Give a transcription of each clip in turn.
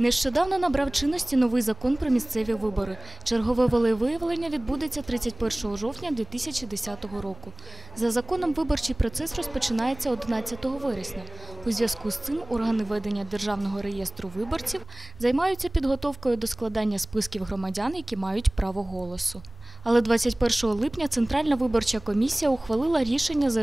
Нещодавно набрав чинності новий закон про місцеві вибори. Чергове волевиявлення відбудеться 31 жовтня 2010 року. За законом виборчий процес розпочинається 11 вересня. У зв'язку з цим органи ведення Державного реєстру виборців займаються підготовкою до складання списків громадян, які мають право голосу. Але 21 липня Центральна виборча комісія ухвалила рішення за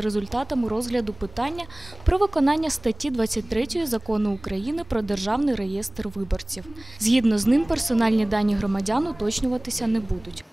результатами розгляду питання про виконання статті 23 закону України про державний реєстр виборців. Згідно з ним, персональні дані громадян уточнюватися не будуть.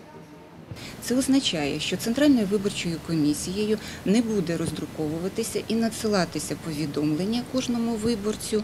Це означає, що Центральною виборчою комісією не буде роздруковуватися і надсилатися повідомлення кожному виборцю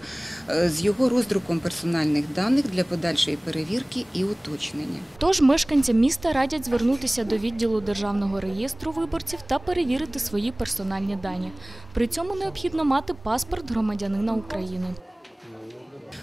е, з його роздруком персональних даних для подальшої перевірки і уточнення. Тож мешканцям міста радять звернутися до відділу Державного реєстру виборців та перевірити свої персональні дані. При цьому необхідно мати паспорт громадянина України.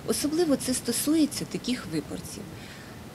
Особливо це стосується таких виборців,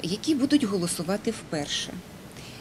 які будуть голосувати вперше,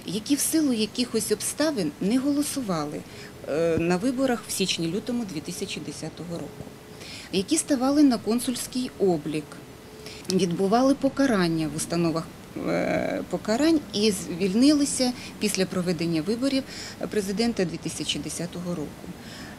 які в силу якихось обставин не голосували е, на виборах в січні-лютому 2010 року, які ставали на консульський облік, відбували покарання в установах е, покарань і звільнилися після проведення виборів президента 2010 року.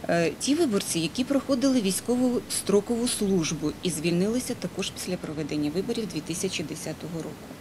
Е, Ті виборці, які проходили військову строкову службу і звільнилися також після проведення виборів 2010 року.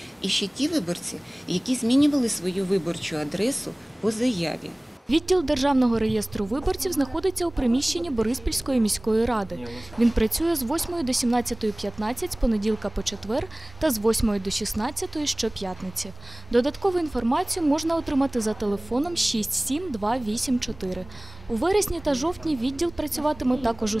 І ще ті виборці, які змінювали свою виборчу адресу по заяві. Відділ Державного реєстру виборців знаходиться у приміщенні Бориспільської міської ради. Він працює з 8 до 17.15 з понеділка по четвер та з 8 до 16 щоп'ятниці. Додаткову інформацію можна отримати за телефоном 67284. У вересні та жовтні відділ працюватиме також у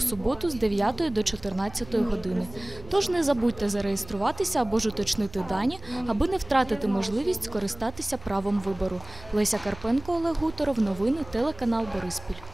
суботу з 9 до 14 години. Тож не забудьте зареєструватися або ж уточнити дані, аби не втратити можливість скористатися правом вибору. Леся Карпенко, Олег Гуторов, новини, телеканал Бориспіль.